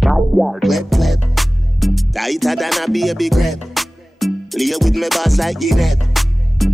Bad gal wet wet. Tighter than a baby crab. Play with me boss like Guinea.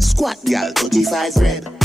Squat gal 35 red.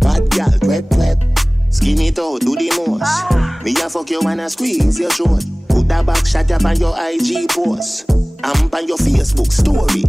Bad gal wet wet. Skin it out, do the most. Ah. Me a fuck you when I squeeze your throat. Put that back shot up on your IG post. Amp on your Facebook story.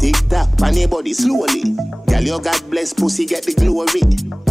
Tick tock on your body slowly. Girl, your God bless pussy get the glory.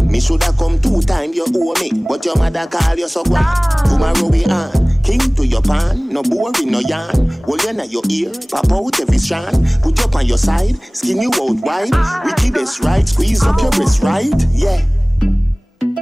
Me shoulda come two time you owe me, but your mother call you so what? Ah. Tomorrow we on. King to your pan, no boring, no yarn. Hold you in your ear, pop out every strand. Put you up on your side, skin you out wide. Wickedest right, squeeze up your wrist right, yeah.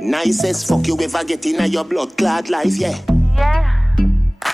Nicest fuck you ever get in your blood clad life, yeah. Yeah.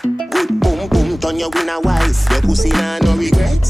Good boom boom, turn your win a wife. Your pussy nah no regret.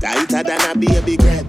Tighter than a baby grab.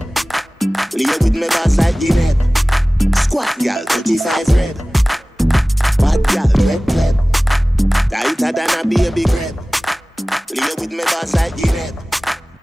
Play with me boss like Guinea. Squat gal, 35 red. Bad gal, red web. Tighter than a baby grab. Play with me boss like Guinea.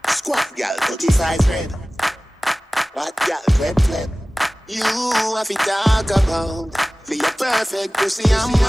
Squat gal, 35 red. Bad gal, red web. You have to talk about for a perfect pussy I'm on.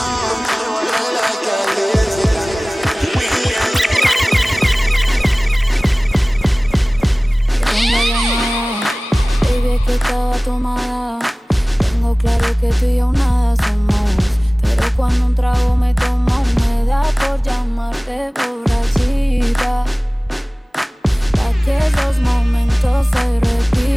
You're like a living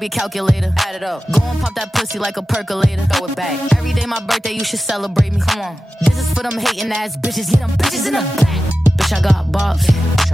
grab your calculator. Add it up. Go and pop that pussy like a percolator. Throw it back. Every day my birthday, you should celebrate me. Come on. This is for them hating ass bitches. Get them bitches in the back. Bitch, I got bops.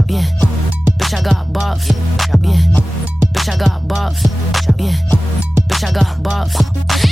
Yeah. Bitch, I got bops. Yeah. Bitch, I got bops. Yeah. Bitch, I got bops.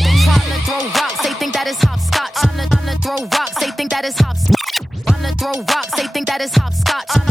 They tryna throw rocks, they think that is hopscotch. Tryna, tryna throw rocks, they think that is hopscotch. I'm tryna throw rocks, they think that is hopscotch.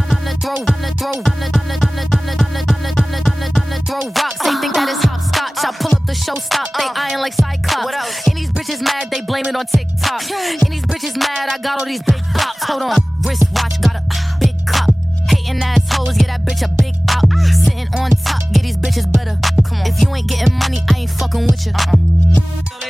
Show, stop, they uh. eyeing like Cyclops. What else? And these bitches mad, they blame it on TikTok. And these bitches mad, I got all these big bops. Hold on, wristwatch, got a big cup. Hating assholes, get that bitch a big up. Sitting on top, get these bitches better. Come on. If you ain't getting money, I ain't fucking with you. Uh-uh.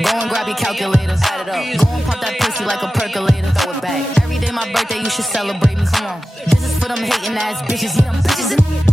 Go and grab your calculator. Add it up. Go and pop that pussy like a percolator. Throw it back. Every day my birthday, you should celebrate me. Come on. This is for them hating ass bitches. Yeah, them bitches in.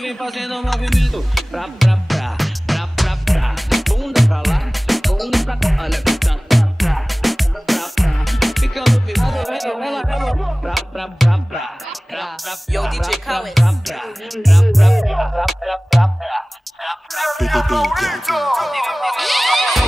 E vem fazendo um movimento Pra, pra, pra, pra, pra, pra Bunda pra lá, bunda pra cá Olha que tá, pra, pra, pra, pra, pra Ficando pirado, vendo ela acabou Pra, pra, pra, pra, pra, pra Yo, DJ Khaled. Pra, pra, pra, pra, pra, pra, pra, pra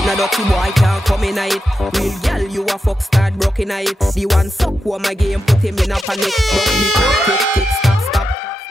Now dirty boy can't come in it. Real girl, you a fuck start broken it. The one suck who my game put him in a panic. Rock me tick tick stop stop.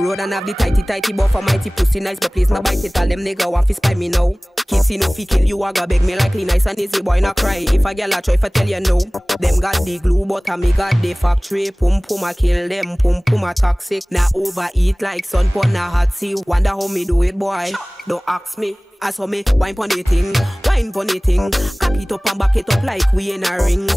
Road and have the tighty tighty buffer mighty pussy nice, but please no bite it. All them nigga want fi spy me now. Kissy no fi kill you, I got beg me likely nice and easy, boy not cry. If a girl a try for tell you no, them got the glue, but I me got the factory. Pum pum a kill them, pum pum a toxic. Now overeat like sun pon a hot sea. Wonder how me do it, boy. Don't ask me. I saw me wine pon the thing, wine pon the thing. Cock it up and back it up like we in a ring.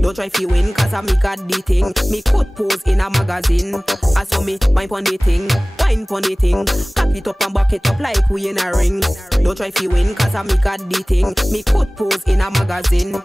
Don't try fi win, cause I me got the thing. Me could pose in a magazine. I saw me wine pon the thing, wine pon the thing. Cock it up and back it up like we in a ring. Don't try fi win, cause I me got the thing. Me could pose in a magazine.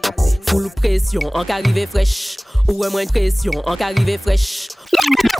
Full pression, en qu'arrivé fraîche. Ou moins de pression, en qu'arrivé fraîche.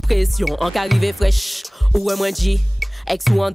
Pression, en qu'arrivé fraîche. Ou moins G, ex ou en.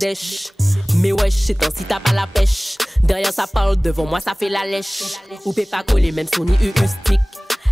Mais wesh, c'est temps si t'as pas la pêche. Derrière ça parle, devant moi ça fait la lèche. Ou peut pas coller, même son i stick.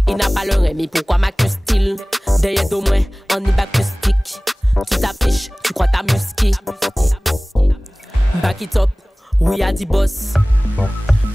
Il n'a pas le mais pourquoi m'accuse-t-il? Derrière d'au moins, en y acoustique. Tu t'affiches, tu crois ta musky. Back it up, oui a dit boss.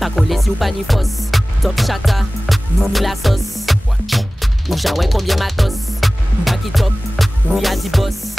Pas collé si ou pas ni fausse. Top chata, nous nous la sauce. Ou j'envoie combien matos. Back it up, oui a dit boss.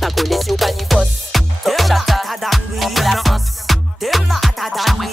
Pas collé si ou pas ni fausse. Top chata, nous nous la sauce. Them not hotter than we.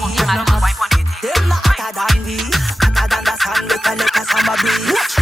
Them not hotter than we. Hotter than the sun with a little summer breeze.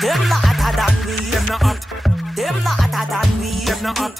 Them not hotter than we. Them not hot. Them not hotter than we. Them not hot.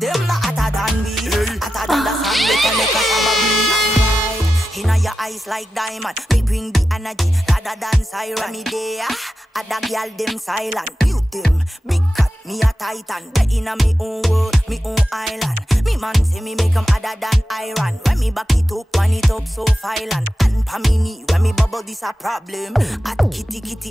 Them not hotter than we. Hotter than the sun with a little summer breeze. Inna your eyes like diamond. Me bring the energy rather than siren. Me there, other girl them silent. Them, big cat. Me a titan, but inna me own world, me own island. Me man say me make 'em other than iron. When me back it up, when it up so violent. And pa me knee, when me bubble this a problem. At kitty kitty,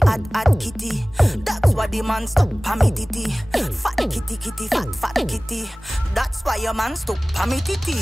at at kitty. That's why the man stop pa me titty. Fat kitty kitty, fat fat kitty. That's why your man stop pa me titty.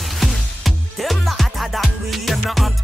Them not hotter than we. Them not hot.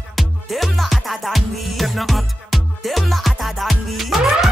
Them not hotter than we. Them not hot. Them not hotter than we.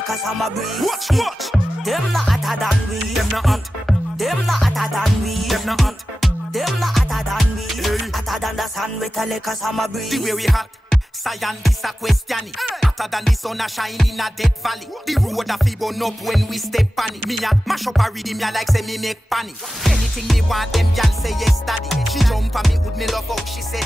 Hotter than the sun a summer breeze. Watch, watch. Them not hotter than we. Them not hot. Them not hotter than we. Them not hot. Them not hotter than we. Hotter than the sun with a lick of summer breeze. The way we hot. Scientists a question. Hotter than the sun a shine in a dead valley. The road a fi burn up when we step on it. Me a mash up a rhythm ya like say me make panic. Anything me want them gal say yes daddy. She jump on me with me love how she said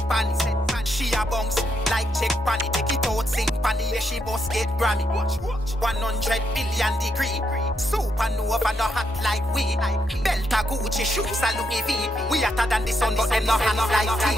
panic. She a bounce like check panny. Take it out sing panny. Yeah she boss get Grammy. Watch, watch. 100 billion degree. Supernova no hot like we. Belta Gucci shoes a Louis V. We hotter than the sun but them no hot like tea.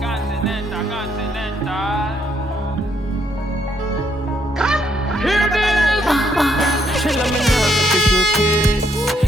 Continental, continental. Hear this! She love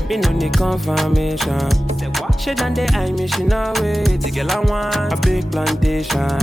Me no need confirmation. She done the eye me, wait. The girl I want a big plantation.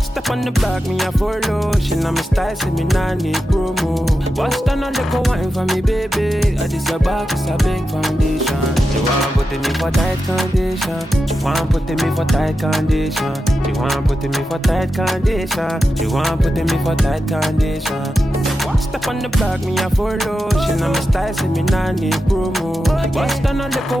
Step on the back, me a follow. She know me style, say me nah need promo. Bust on a little wine for me, baby. I this your back, it's a big foundation. She want put me for tight condition. She want put me for tight condition. She want put me for tight condition. She want put me for tight condition. Step on the back, me a follow. She know me style, say me nah need promo. Bust on a little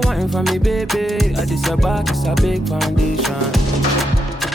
wine for me, baby. I this your back, it's a big foundation.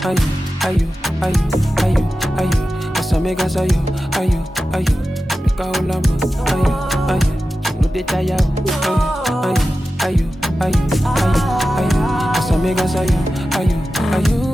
Are you, are you, are you, are you, are you? Asa mega are you, are you, are you? Mika olamba, are you, are you? You know they tire, are you, are you, are you, are you, are you? Asa mega are you, are you, are you?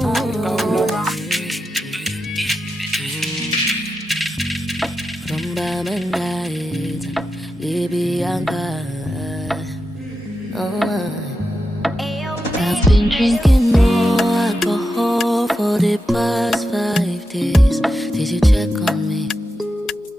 I've been drinking more alcohol for the past five days. Did you check on me?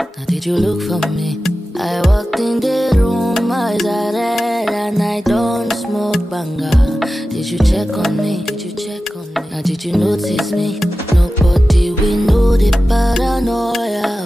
Now did you look for me? I walked in the room, eyes are red, and I don't smoke banga. Did you check on me? Did you check on me? Now did you notice me? Nobody we know the paranoia.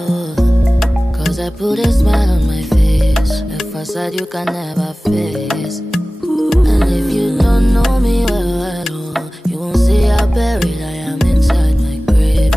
I put a smile on my face. A facade you can never face. And if you don't know me well, well oh, you won't see how buried I am inside my grave.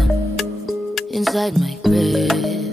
Inside my grave.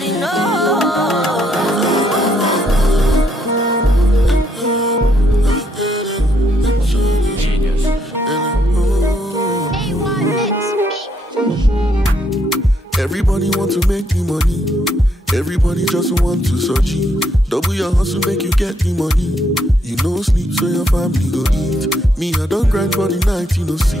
Your hustle, make you get the money. You know sleep, so your family go eat. Me, I don't grind for the night, you know see.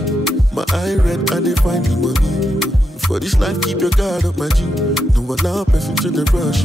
My eye red, and they find the money. For this life, keep your guard up, my G. No allow person to the rush.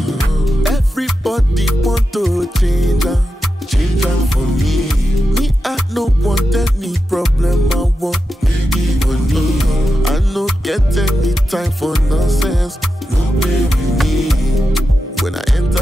Everybody want to change am, change am for me. Me, I no want any problem, I want the money. I no get any time for nonsense, no play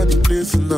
the place and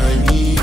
I need.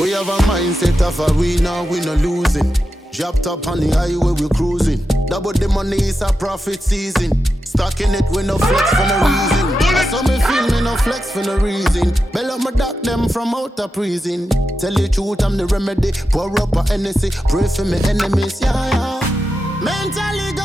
We have a mindset of a winner, we no losing. Dropped up on the highway, we cruising. Double the money is a profit season. Stocking it with no flex for no reason. So me feel me no flex for no reason. Bell up my doc them from out of prison. Tell the truth, I'm the remedy. Pour up a Hennessy, pray for me enemies. Yeah, yeah. Mentally gone,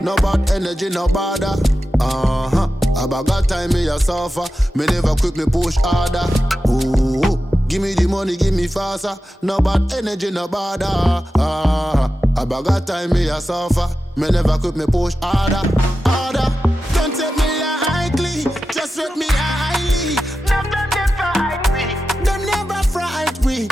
No bad energy, no bother. Uh huh. About got time, me a suffer. Me never quit, me push harder. Ooh. Give me the money, give me faster. No bad energy, no bother. Uh-huh. About got time, me a suffer. Me never quit, me push harder. Harder. Don't take me lightly. Just let me highly. Never, never hide me. Don't never fright me.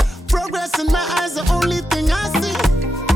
Progress in my eyes, the only thing I see.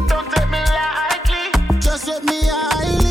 Don't take me lightly. Just let me highly.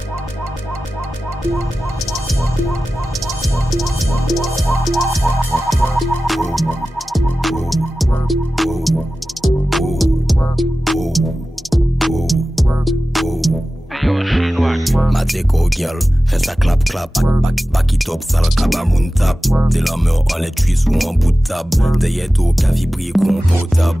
Girl, fais ça clap clap Back, back top, sale kaba tap Te la meur an le ou an bout tab Te yeto ka vibri kon potab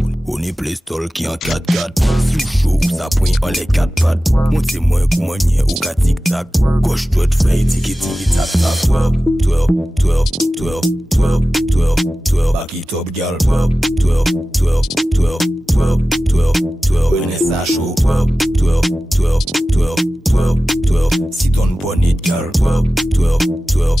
On e plestol ki an 4-4 Si ou chou ou sa poin an le 4 pat Moun te mwen kou mwen nye ou ka tik tak Kosh twet fey tiki tiki tap tap Twerp, twerp, twerp, twerp, twerp, twerp, twerp Baki top gal Twerp, twerp, twerp, twerp, twerp, twerp, twerp Wene sa chou Twerp, twerp, twerp, twerp, twerp, twerp Si ton bonit gal Twerp 12, 12,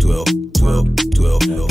12, 12, 12, 12.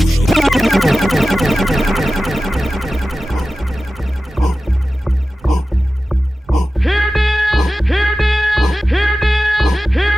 Hear this, hear this, hear this, hear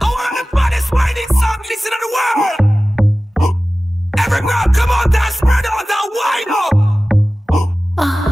I want the baddest whining song, listen to the world. Every girl, come on, dance, spread on the wine. Oh.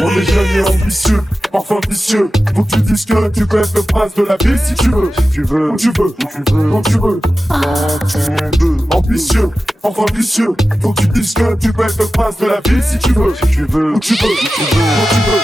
On est jeunes et ambitieux, parfois vicieux. Faut que tu dises que tu peux être le prince de la vie si tu veux. Tu veux, tu veux, tu veux, tu veux. Quand tu veux. Ambitieux, parfois vicieux. Faut que tu dises que tu être le prince de la vie si tu veux. Tu veux, tu veux, tu veux, quand tu veux.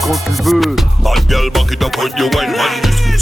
Quand tu veux? Bad wine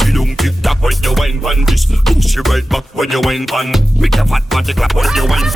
down, tick tock when you wine. Push right back wine. Make fat body clap when you wine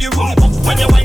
you wine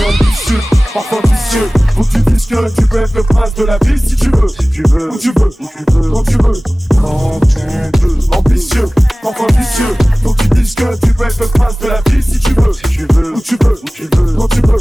Et ambitieux, parfois vicieux. Faut que tu dises que tu peux être le prince de la vie si tu veux. Si tu veux, où tu veux, où tu veux, quand tu veux. Quand tu veux. Ambitieux, parfois vicieux. Faut que tu dises que tu peux être le prince de la vie si tu veux. Si tu veux, où tu veux, où tu veux, quand tu veux.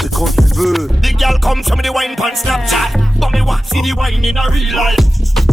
C'est quand tu veux. The girl come show me the wine pan Snapchat But me want see the wine in a real life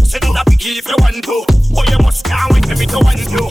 Say not a picky if you want to Oh you must can't wait for me to want to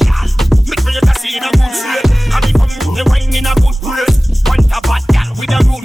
Make me you can see in a good shape And if I'm the wine in a good place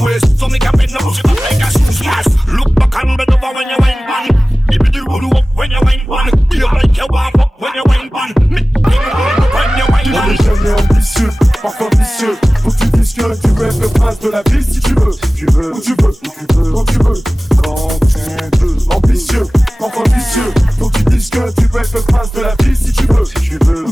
waist So me can bend down she back like a shoes yes. Look back and bend over when you wine pan Give me the roll up when you wine pan Be like you up when you wine the roll up when you wine jeunes et ambitieux, parfois vicieux. Faut que tu dises que tu être le prince de la vie si tu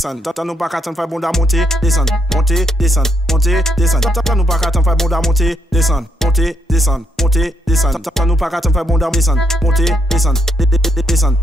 descendre. Tata nous pas qu'attendre, faire bonda monter, descendre, monter, descendre, monter, descendre. Tata nous pas qu'attendre, faire bonda monter, descendre, monter, descendre, monter, descendre. Tata nous pas qu'attendre, faire bonda descendre, monter, descendre, descendre.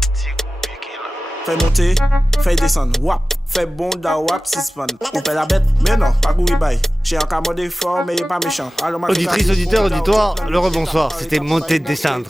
Fais monter, fais descendre, wap, fais bonda wap, suspend. Coupez la bête, mais non, pas gouri bail. J'ai encore mode effort, mais pas méchant. Auditrice, auditeur, auditoire, le rebonsoir, c'était monter, descendre.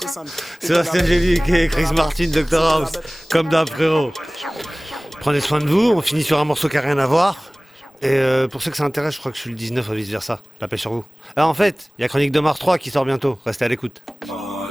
Sébastien Gélique et Chris Martin, Dr House, comme d'un frérot. Prenez soin de vous, on finit sur un morceau qui n'a rien à voir. Et euh, pour ceux que ça intéresse, je crois que je suis le 19 ou vice versa. La paix sur vous. Ah, en fait, il y a Chronique de Mars 3 qui sort bientôt. Restez à l'écoute. Oh,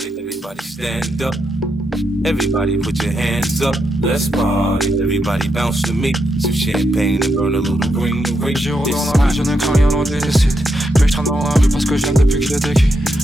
Everybody put your hands up, let's party. Everybody bounce to me. Some champagne and burn a little green ring. J'ai dans la rue, je ne crains rien au déficit. Puis je traîne dans la rue parce que je l'aime depuis que je l'ai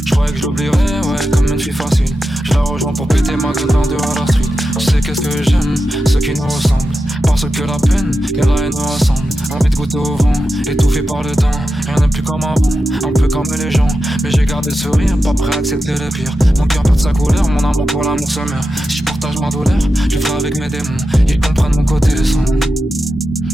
Je croyais que je l'oublierais, ouais, comme une fille facile. Je la rejoins pour péter ma gueule dans dehors à la street. Tu sais qu'est-ce que j'aime, ceux qui nous ressemblent. Parce que la peine et la haine nous rassemblent. Envie de goûter au vent, étouffé par le temps. Rien n'est plus comme avant, un peu comme les gens. Mais j'ai gardé le sourire, pas prêt à accepter le pire. Mon cœur perd sa couleur, mon amour pour l'amour se meurt. Si je partage ma douleur, je ferai avec mes démons. Ils comprennent mon côté sombre.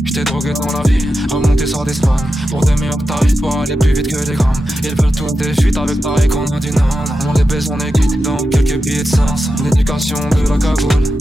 J't'ai drogué dans la vie, remonté sur des spams Pour des meilleurs tarifs, pour aller plus vite que les grammes. Ils veulent toutes des fuites avec pareil qu'on a dit non On les baise, on les quitte dans quelques billets de sens. L'éducation de la cagoule.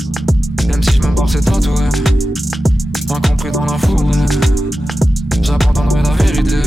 Même si je me barre c'est tatoué Incompris dans la foule. J'abandonnerai la vérité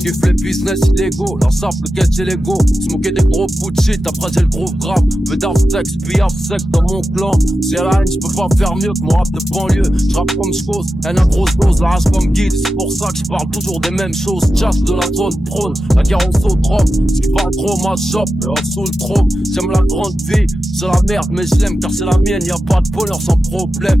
kiffe les business illégaux, l'ensemble le c'est l'ego. Smoker des gros bouts de shit, après j'ai le gros grave. Peu sexe, billard sec dans mon clan. C'est la haine, j'peux pas faire mieux que mon rap de banlieue. J'rappe comme j'cause, elle a grosse dose, la race comme guide. C'est pour ça que j'parle toujours des mêmes choses. Chasse de la zone prône, la guerre en saut drop. Ce qui parle trop, ma shop, et sous le trop. J'aime la grande vie, c'est la merde, mais je l'aime car c'est la mienne. Y'a pas de bonheur sans problème.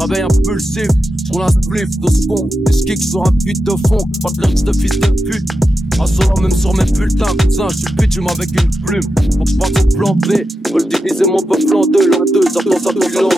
Réveil impulsif, sur la spliff de skunk. Des skicks sur un beat de fond, pas de de fils de pute. Un solo même sur mes bulletins, cousin, je suis pitch avec une plume. Faut passe au plan B, faut le diviser mon peuple en deux, l'an deux, ça pense à tout l'an,